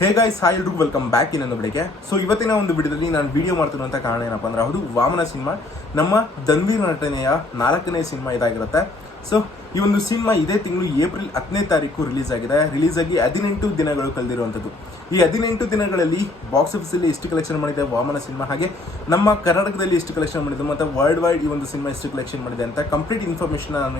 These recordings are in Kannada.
ಹೇ ಗಾಯ್ಸ್ ಹಾಯ್ ಎಲ್ರಿಗೂ ವೆಲ್ಕಮ್ ಬ್ಯಾಕ್ ಇನ್ನೊಂದು ಬಿಡಿಗೆ ಸೊ ಇವತ್ತಿನ ಒಂದು ವಿಡಿಯೋದಲ್ಲಿ ನಾನು ವಿಡಿಯೋ ಮಾಡ್ತಿರುವಂಥ ಕಾರಣ ಏನಪ್ಪ ಅಂದ್ರೆ ಹೌದು ವಾಮನ ಸಿನಿಮಾ ನಮ್ಮ ಧನ್ವೀರ್ ನಟನೆಯ ನಾಲ್ಕನೇ ಸಿನಿಮಾ ಇದಾಗಿರುತ್ತೆ. ಸೊ ಈ ಒಂದು ಸಿನಿಮಾ ಇದೇ ತಿಂಗಳು ಏಪ್ರಿಲ್ ಹತ್ತನೇ ತಾರೀಕು ರಿಲೀಸ್ ಆಗಿದೆ. ರಿಲೀಸ್ ಆಗಿ ಹದಿನೆಂಟು ದಿನಗಳು ಕಳೆದಿರುವಂಥದ್ದು. ಈ ಹದಿನೆಂಟು ದಿನಗಳಲ್ಲಿ ಬಾಕ್ಸ್ ಆಫೀಸಲ್ಲಿ ಎಷ್ಟು ಕಲೆಕ್ಷನ್ ಮಾಡಿದೆ? ವಾಮನ ಸಿನಿಮಾ ಹಾಗೆ ನಮ್ಮ ಕರ್ನಾಟಕದಲ್ಲಿ ಎಷ್ಟು ಕಲೆಕ್ಷನ್ ಮಾಡಿದೆ? ಮತ್ತು ವರ್ಲ್ಡ್ ವೈಡ್ ಈ ಒಂದು ಸಿನಿಮಾ ಎಷ್ಟು ಕಲೆಕ್ಷನ್ ಮಾಡಿದೆ ಅಂತ ಕಂಪ್ಲೀಟ್ ಇನ್ಫಾರ್ಮೇಷನ್ ನಾನು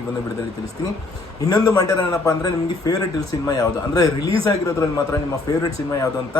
ಈ ಒಂದು ವಿಡಿಯೋದಲ್ಲಿ ತಿಳಿಸ್ತೀನಿ. ಇನ್ನೊಂದು ಮ್ಯಾಟರ್ ಏನಪ್ಪ ಅಂದರೆ ನಿಮಗೆ ಫೇವ್ರೇಟ್ ಸಿನಿಮಾ ಯಾವುದು? ಅಂದರೆ ರಿಲೀಸ್ ಆಗಿರೋದ್ರಲ್ಲಿ ಮಾತ್ರ ನಿಮ್ಮ ಫೇವ್ರೇಟ್ ಸಿನಿಮಾ ಯಾವುದು ಅಂತ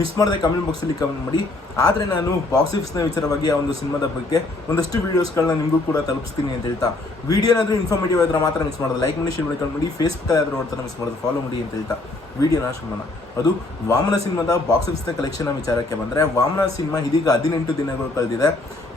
ಮಿಸ್ ಮಾಡದೆ ಕಮೆಂಟ್ ಬಾಕ್ಸಲ್ಲಿ ಕಮೆಂಟ್ ಮಾಡಿ. ಆದರೆ ನಾನು ಬಾಕ್ಸ್ ಆಫೀಸ್ನ ವಿಚಾರವಾಗಿ ಆ ಒಂದು ಸಿನಿಮಾದ ಬಗ್ಗೆ ಒಂದಷ್ಟು ವೀಡಿಯೋಸ್ಗಳನ್ನ ನಿಮಗೂ ಕೂಡ ತಲುಪಿಸ್ತೀನಿ ಅಂತ ಹೇಳ್ತಾ. ವಿಡಿಯೋ ಏನಾದರೂ ಇನ್ಫಾರ್ಮೇಟಿವ್ ಆದರೆ ಮಾತ್ರ ಮಿಸ್ ಮಾಡೋದು ಲೈಕ್ ಮಾಡಿ ಶೇರ್ ಮಾಡಿ ಮಾಡಿ ಫೇಸ್ಬುಕ್ ಯಾರು ನೋಡ್ತಾರೆ ಮಿಸ್ ಮಾಡೋದು ಫಾಲೋ ಮಾಡಿ ಅಂತ ಹೇಳ್ತಾ ವಿಡಿಯೋನ ಶುರುಮಾನ ಅದು ವಾಮನ ಸಿನಿಮಾದ ಬಾಕ್ಸ್ ಆಫೀಸ್ನ ಕಲೆಕ್ಷನ್ ವಿಚಾರಕ್ಕೆ ಬಂದರೆ, ವಾಮನ ಸಿನಿಮಾ ಇದೀಗ ಹದಿನೆಂಟು ದಿನಗಳು ಕಳೆದಿದೆ.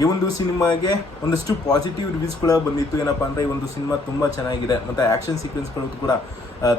ಈ ಒಂದು ಸಿನಿಮಾಗೆ ಒಂದಷ್ಟು ಪಾಸಿಟಿವ್ ರಿವ್ಯೂಸ್ ಕೂಡ ಬಂದಿತ್ತು. ಏನಪ್ಪ ಅಂದರೆ, ಈ ಒಂದು ಸಿನಿಮಾ ತುಂಬ ಚೆನ್ನಾಗಿದೆ. ಮತ್ತು ಆ್ಯಕ್ಷನ್ ಸೀಕ್ವೆನ್ಸ್ಗಳು ಕೂಡ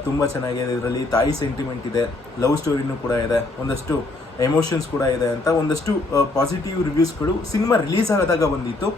ತುಂಬ ಚೆನ್ನಾಗಿದೆ. ಇದರಲ್ಲಿ ತಾಯಿ ಸೆಂಟಿಮೆಂಟ್ ಇದೆ ಲವ್ ಸ್ಟೋರಿನೂ ಕೂಡ ಇದೆ. ಒಂದಷ್ಟು ಎಮೋಷನ್ಸ್ ಕೂಡ ಇದೆ ಅಂತ ಒಂದಷ್ಟು ಪಾಸಿಟಿವ್ ರಿವ್ಯೂಸ್ಗಳು ಸಿನಿಮಾ ರಿಲೀಸ್ ಆದಾಗ ಬಂದಿತ್ತು.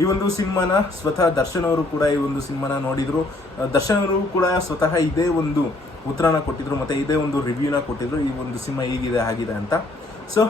ಈ ಒಂದು ಸಿನಿಮಾನ ಸ್ವತಃ ದರ್ಶನ್ ಅವರು ಕೂಡ ಈ ಒಂದು ಸಿನಿಮಾನ ನೋಡಿದ್ರು. ದರ್ಶನ್ ಅವರು ಕೂಡ ಸ್ವತಃ ಇದೇ ಒಂದು ಉತ್ತರನ ಕೊಟ್ಟಿದ್ರು, ಮತ್ತು ಇದೇ ಒಂದು ರಿವ್ಯೂನ ಕೊಟ್ಟಿದ್ರು, ಈ ಒಂದು ಸಿನಿಮಾ ಹೀಗಿದೆ ಆಗಿದೆ ಅಂತ. ಸೊ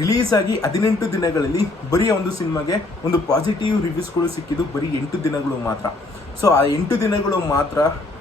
ರಿಲೀಸ್ ಆಗಿ ಹದಿನೆಂಟು ದಿನಗಳಲ್ಲಿ ಬರೀ ಒಂದು ಸಿನಿಮಾಗೆ ಒಂದು ಪಾಸಿಟಿವ್ ರಿವ್ಯೂಸ್ಗಳು ಸಿಕ್ಕಿದ್ದು ಬರೀ ಎಂಟು ದಿನಗಳು ಮಾತ್ರ. ಸೊ ಆ ಎಂಟು ದಿನಗಳು ಮಾತ್ರ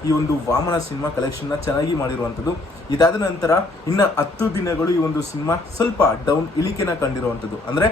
ಈ ಒಂದು ವಾಮನ ಸಿನಿಮಾ ಕಲೆಕ್ಷನ್ನ ಚೆನ್ನಾಗಿ ಮಾಡಿರುವಂಥದ್ದು. ಇದಾದ ನಂತರ ಇನ್ನು ಹತ್ತು ದಿನಗಳು ಈ ಒಂದು ಸಿನಿಮಾ ಸ್ವಲ್ಪ ಡೌನ್ ಇಳಿಕೆನ ಕಂಡಿರುವಂಥದ್ದು. ಅಂದರೆ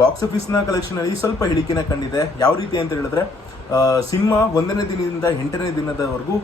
ಬಾಕ್ಸ್ ಆಫೀಸ್ನ ಕಲೆಕ್ಷನಲ್ಲಿ ಸ್ವಲ್ಪ ಇಳಿಕೆನ ಕಂಡಿದೆ. ಯಾವ ರೀತಿ ಅಂತ ಹೇಳಿದ್ರೆ ಸಿನಿಮಾ ಒಂದನೇ ದಿನದಿಂದ ಎಂಟನೇ ದಿನದವರೆಗೂ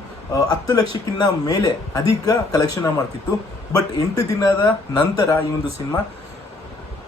ಹತ್ತು ಲಕ್ಷಕ್ಕಿಂತ ಮೇಲೆ ಅಧಿಕ ಕಲೆಕ್ಷನ್ ಮಾಡ್ತಿತ್ತು. ಬಟ್ ಎಂಟು ದಿನದ ನಂತರ ಈ ಒಂದು ಸಿನಿಮಾ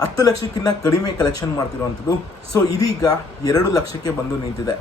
ಹತ್ತು ಲಕ್ಷಕ್ಕಿಂತ ಕಡಿಮೆ ಕಲೆಕ್ಷನ್ ಮಾಡ್ತಿರುವಂಥದ್ದು. ಸೊ ಇದೀಗ ಎರಡು ಲಕ್ಷಕ್ಕೆ ಬಂದು ನಿಂತಿದೆ.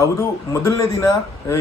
ಹೌದು, ಮೊದಲನೇ ದಿನ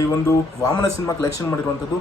ಈ ಒಂದು ವಾಮನ ಸಿನಿಮಾ ಕಲೆಕ್ಷನ್ ಮಾಡಿರುವಂಥದ್ದು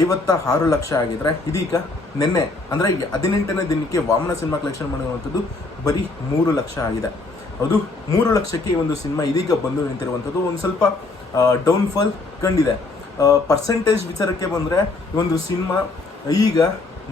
ಐವತ್ತ ಆರು ಲಕ್ಷ ಆಗಿದ್ರೆ, ಇದೀಗ ನಿನ್ನೆ, ಅಂದರೆ ಹದಿನೆಂಟನೇ ದಿನಕ್ಕೆ ವಾಮನ ಸಿನಿಮಾ ಕಲೆಕ್ಷನ್ ಮಾಡಿರುವಂಥದ್ದು ಬರೀ ಮೂರು ಲಕ್ಷ ಆಗಿದೆ. ಹೌದು, ಮೂರು ಲಕ್ಷಕ್ಕೆ ಈ ಒಂದು ಸಿನಿಮಾ ಇದೀಗ ಬಂದು ನಿಂತಿರುವಂಥದ್ದು. ಒಂದು ಸ್ವಲ್ಪ ಡೌನ್ಫಾಲ್ ಕಂಡಿದೆ. ಪರ್ಸೆಂಟೇಜ್ ವಿಚಾರಕ್ಕೆ ಬಂದರೆ, ಈ ಒಂದು ಸಿನಿಮಾ ಈಗ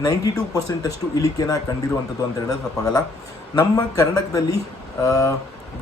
ನೈಂಟಿ ಟೂ ಪರ್ಸೆಂಟ್ ಅಷ್ಟು ಇಳಿಕೆನ ಕಂಡಿರುವಂಥದ್ದು ಅಂತ ಹೇಳಿದ್ರೆ ತಪ್ಪಾಗಲ್ಲ ನಮ್ಮ ಕರ್ನಾಟಕದಲ್ಲಿ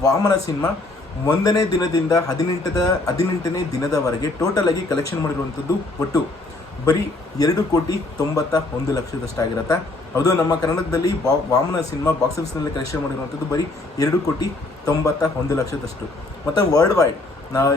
ವಾಮನ ಸಿನಿಮಾ ಒಂದನೇ ದಿನದಿಂದ ಹದಿನೆಂಟದ, ಹದಿನೆಂಟನೇ ದಿನದವರೆಗೆ ಟೋಟಲ್ ಆಗಿ ಕಲೆಕ್ಷನ್ ಮಾಡಿರುವಂಥದ್ದು ಒಟ್ಟು ಬರೀ ಎರಡು ಕೋಟಿ ತೊಂಬತ್ತ ಒಂದು ಲಕ್ಷದಷ್ಟಾಗಿರುತ್ತೆ ಅದು ನಮ್ಮ ಕರ್ನಾಟಕದಲ್ಲಿ ವಾಮನ ಸಿನಿಮಾ ಬಾಕ್ಸ್ ಆಫೀಸ್ನಲ್ಲಿ ಕಲೆಕ್ಷನ್ ಮಾಡಿರುವಂಥದ್ದು ಬರೀ ಎರಡು ಕೋಟಿ ತೊಂಬತ್ತ ಒಂದು ಲಕ್ಷದಷ್ಟು. ಮತ್ತು ವರ್ಲ್ಡ್ ವೈಡ್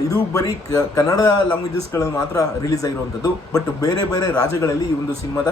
ಇದು ಬರೀ ಕನ್ನಡ ಲ್ಯಾಂಗ್ವೇಜಸ್ಗಳಲ್ಲಿ ಮಾತ್ರ ರಿಲೀಸ್ ಆಗಿರುವಂಥದ್ದು ಬಟ್ ಬೇರೆ ಬೇರೆ ರಾಜ್ಯಗಳಲ್ಲಿ ಈ ಒಂದು ಸಿನಿಮಾದ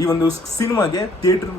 ಈ ಒಂದು ಸಿನಿಮಾಗೆ ಥಿಯೇಟರ್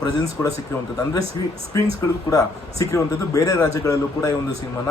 ಪ್ರೆಸೆನ್ಸ್ ಕೂಡ ಸಿಕ್ಕಿರುವಂಥದ್ದು. ಅಂದರೆ ಸ್ಕ್ರೀ ಸ್ಕ್ರೀನ್ಸ್ಗಳು ಕೂಡ ಸಿಕ್ಕಿರುವಂಥದ್ದು. ಬೇರೆ ರಾಜ್ಯಗಳಲ್ಲೂ ಕೂಡ ಈ ಒಂದು ಸಿನಿಮಾನ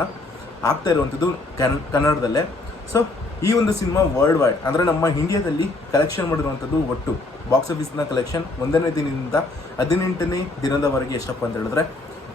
ಆಗ್ತಾ ಇರುವಂಥದ್ದು ಕನ್ ಕನ್ನಡದಲ್ಲೇ. ಸೊ ಈ ಒಂದು ಸಿನಿಮಾ ವರ್ಲ್ಡ್ ವೈಡ್ ಅಂದರೆ ನಮ್ಮ ಇಂಡಿಯಾದಲ್ಲಿ ಕಲೆಕ್ಷನ್ ಮಾಡಿರುವಂಥದ್ದು ಒಟ್ಟು ಬಾಕ್ಸ್ ಆಫೀಸ್ನ ಕಲೆಕ್ಷನ್ ಒಂದನೇ ದಿನದಿಂದ ಹದಿನೆಂಟನೇ ದಿನದವರೆಗೆ ಎಷ್ಟಪ್ಪ ಅಂತ ಹೇಳಿದ್ರೆ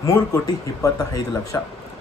ಮೂರು ಕೋಟಿ ಇಪ್ಪತ್ತ ಐದು ಲಕ್ಷ.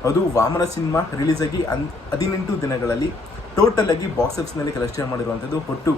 ಅದು ವಾಮನ ಸಿನಿಮಾ ರಿಲೀಸ್ ಆಗಿ ಅನ್ ಹದಿನೆಂಟು ದಿನಗಳಲ್ಲಿ ಟೋಟಲ್ ಆಗಿ ಬಾಕ್ಸ್ ಆಫೀಸ್ನಲ್ಲಿ ಕಲೆಕ್ಷನ್ ಮಾಡಿರುವಂಥದ್ದು ಒಟ್ಟು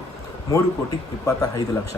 ಮೂರು ಕೋಟಿ ಇಪ್ಪತ್ತ ಐದು ಲಕ್ಷ.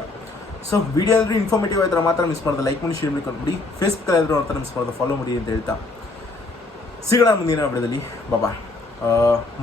ಸೊ ವಿಡಿಯೋ ಅಂದರೆ ಇನ್ಫಾರ್ಮೇಟಿವ್ ಆಯ್ತಾರೆ ಮಾತ್ರ ಮಿಸ್ ಮಾಡಿದ. ಲೈಕ್ ಮಾಡಿ ಶೇರ್ ಮಾಡಿ ಕಂಡುಬಿಡಿ ಫೇಸ್ಬುಕ್ ಆದರೂ ಅಂತ ಮಿಸ್ ಮಾಡಿದ. ಫಾಲೋ ಮಾಡಿ ಅಂತ ಹೇಳ್ತಾ. ಸಿಗೋಣ ಮುಂದಿನ ವಿಡಿಯೋದಲ್ಲಿ ಬಾಬಾ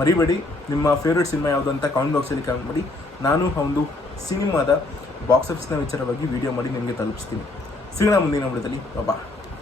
ಮರಿಬೇಡಿ. ನಿಮ್ಮ ಫೇವ್ರೇಟ್ ಸಿನಿಮಾ ಯಾವುದು ಅಂತ ಕಾಮೆಂಟ್ ಬಾಕ್ಸಲ್ಲಿ ಕಮೆಂಟ್ ಮಾಡಿ. ನಾನು ಒಂದು ಸಿನಿಮಾದ ಬಾಕ್ಸ್ ಆಫೀಸ್ನ ವಿಚಾರವಾಗಿ ವಿಡಿಯೋ ಮಾಡಿ ನಿಮಗೆ ತಲುಪಿಸ್ತೀನಿ. ಸಿಗೋಣ ಮುಂದಿನ ವಿಡಿಯೋದಲ್ಲಿ ಬಾಬಾ